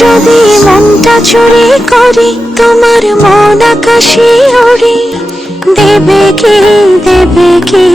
যদি মনটা চুরি করি, তোমার মন আকাশে ওড়ে। দেবে কি দেবে কি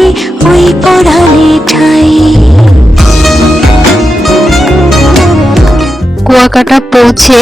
ওই পড়ালে ঠাই। কুয়াকাটা পৌঁছে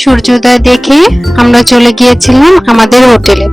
সূর্যোদয় দেখে আমরা চলে গিয়েছিলাম আমাদের হোটেলে,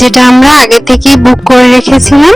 যেটা আমরা আগে থেকেই বুক করে রেখেছিলাম।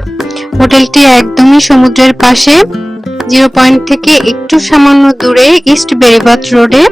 হোটেলটি একদমই সমুদ্রের পাশে, জিরো পয়েন্ট থেকে একটু সামান্য দূরে, ইস্ট বেরিবাত রোডে।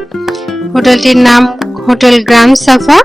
হোটেলটির নাম হোটেল গ্র্যান্ড সাফা।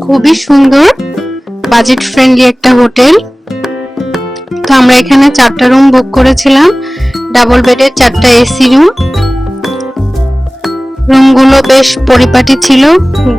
খুবই সুন্দর বাজেট ফ্রেন্ডলি একটা হোটেল। তো আমরা এখানে চারটা রুম বুক করেছিলাম। ডাবল বেডের চারটা এসি রুম রুমগুলো বেশ পরিপাটি ছিল,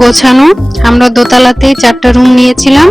গোছানো। আমরা দোতলাতেই চারটা রুম নিয়েছিলাম।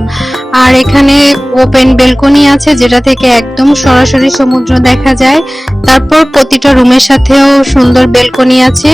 আর এখানে ওপেন বেলকনি আছে, যেটা থেকে একদম সরাসরি সমুদ্র দেখা যায়। তারপর প্রতিটা রুমের সাথেও সুন্দর বেলকনি আছে।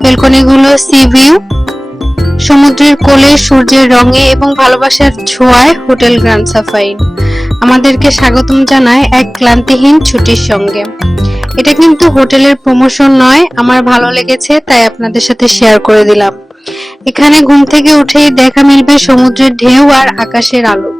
বেলকনিগুলো সি ভিউ। সমুদ্রের কোলে, সূর্যের রঙে এবং ভালোবাসার ছোঁয়ায় হোটেল গ্র্যান্ড সাফাইন। আমাদেরকে স্বাগতম জানায় এক ক্লান্তিহীন ছুটির সঙ্গে। এটা কিন্তু হোটেলের প্রমোশন নয়, আমার ভালো লেগেছে, তাই আপনাদের সাথে শেয়ার করে দিলাম। এখানে ঘুম থেকে উঠেই দেখা মিলবে সমুদ্রের ঢেউ আর আকাশের আলো।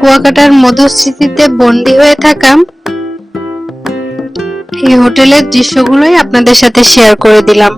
কুয়াকাটার মধুস্মৃতিতে বন্দী হয়ে থাকা এই হোটেলের দৃশ্যগুলোই আপনাদের সাথে শেয়ার করে দিলাম।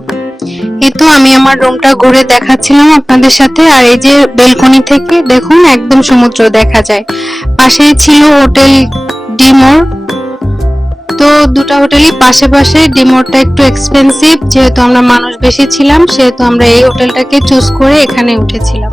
এই তো আমি আমার রুমটা ঘুরে দেখাচ্ছিলাম আপনাদের সাথে, আর এই যে বেলকনি থেকে দেখুন একদম সমুদ্র দেখা যায়। পাশেই ছিল হোটেল ডিমোর তো দুটো হোটেলই পাশে পাশে ডিমোরটা একটু এক্সপেন্সিভ যেহেতু আমরা মানুষ বেশি ছিলাম, সেহেতু আমরা এই হোটেলটাকে চুজ করে এখানে উঠেছিলাম।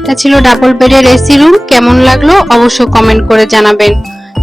এটা ছিল ডাবল বেডের এসি রুম কেমন লাগল অবশ্য কমেন্ট করে জানাবেন।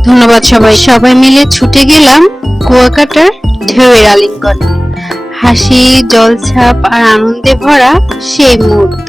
ধন্যবাদ সবাই। সবাই মিলে ছুটে গেলাম কুয়াকাটার ঢেউয়ের আলিঙ্গনে। হাসি, জলছাপ আর আনন্দে ভরা সেই মুহূর্ত।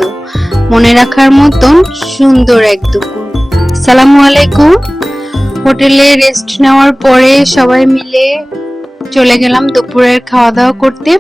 মনে রাখার মতন সুন্দর এক দুপুর। সালামু আলাইকুম। হোটেলে রেস্ট নেওয়ার পরে সবাই মিলে চলে গেলাম দুপুরের খাওয়া দাওয়া করতে।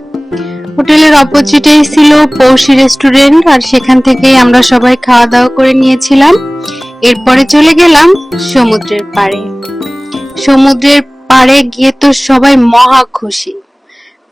হোটেলের অপোজিটেই ছিল পৌষি রেস্টুরেন্ট আর সেখান থেকেই আমরা সবাই খাওয়া দাওয়া করে নিয়েছিলাম। এরপরে চলে গেলাম সমুদ্রের পাড়ে। সমুদ্রের পাড়ে গিয়ে তো সবাই মহা খুশি।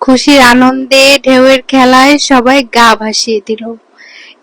খুশির আনন্দে ঢেউয়ের খেলায় সবাই গা ভাসিয়ে দিল।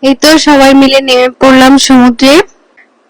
এই তো সবাই মিলে নেমে পড়লাম সমুদ্রে।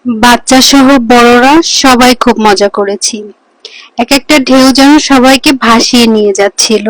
বাচ্চা সহ বড়রা সবাই খুব মজা করেছি। এক একটা ঢেউ যেন সবাইকে ভাসিয়ে নিয়ে যাচ্ছিল।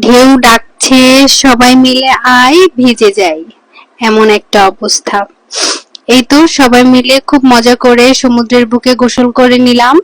ঢেউ ডাকছে, সবাই মিলে আয়, ভিজে যাই, এমন একটা অবস্থা। এই তো সবাই মিলে খুব মজা করে সমুদ্রের বুকে গোসল করে নিলাম।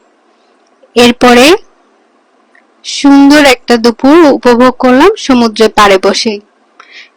এরপরে সুন্দর একটা দুপুর উপভোগ করলাম সমুদ্রের পাড়ে বসে।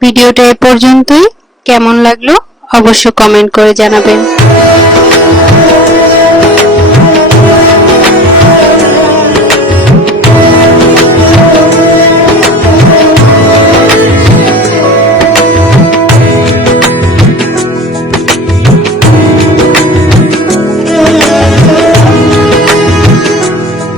ভিডিওটা এ পর্যন্তই। কেমন লাগল অবশ্য কমেন্ট করে জানাবেন।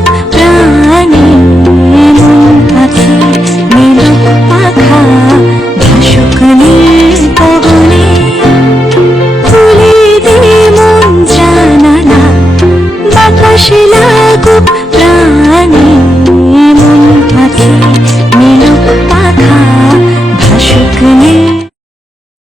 Boop!